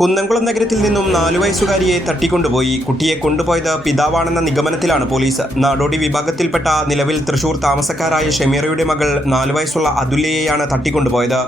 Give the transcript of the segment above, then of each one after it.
കുന്നംകുളം നഗരത്തിൽ നിന്നും നാലു വയസ്സുകാരിയെ തട്ടിക്കൊണ്ടുപോയി കുട്ടിയെ കൊണ്ടുപോയത് പിതാവാണെന്ന നിഗമനത്തിലാണ് പോലീസ്. നാടോടി വിഭാഗത്തിൽപ്പെട്ട നിലവിൽ തൃശൂർ താമസക്കാരായ ഷെമീറയുടെ മകൾ നാലു വയസ്സുള്ള അതുല്യയെയാണ് തട്ടിക്കൊണ്ടുപോയത്.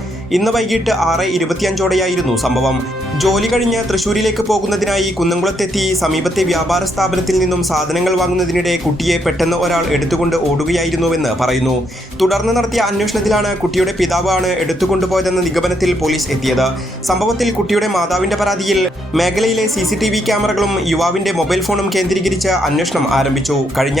ഇന്ന് വൈകിട്ട് ആറ് ഇരുപത്തിയഞ്ചോടെയായിരുന്നു സംഭവം. ജോലി കഴിഞ്ഞ് തൃശൂരിലേക്ക് പോകുന്നതിനായി കുന്നംകുളത്തെത്തി സമീപത്തെ വ്യാപാര സ്ഥാപനത്തിൽ നിന്നും സാധനങ്ങൾ വാങ്ങുന്നതിനിടെ കുട്ടിയെ പെട്ടെന്ന് ഒരാൾ എടുത്തുകൊണ്ട് ഓടുകയായിരുന്നുവെന്ന് പറയുന്നു. തുടർന്ന് നടത്തിയ അന്വേഷണത്തിലാണ് കുട്ടിയുടെ പിതാവാണ് എടുത്തുകൊണ്ടുപോയതെന്ന നിഗമനത്തിൽ പോലീസ് എത്തിയത്. സംഭവത്തിൽ കുട്ടിയുടെ മാതാവിന്റെ പരാതിയിൽ മേഖലയിലെ സി സി ടി വി ക്യാമറകളും യുവാവിന്റെ മൊബൈൽ ഫോണും കേന്ദ്രീകരിച്ച് അന്വേഷണം ആരംഭിച്ചു. കഴിഞ്ഞ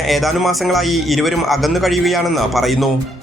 ഏതാനും മാസങ്ങളായി ഇരുവരും അകന്നു കഴിയുകയാണെന്ന് പറയുന്നു.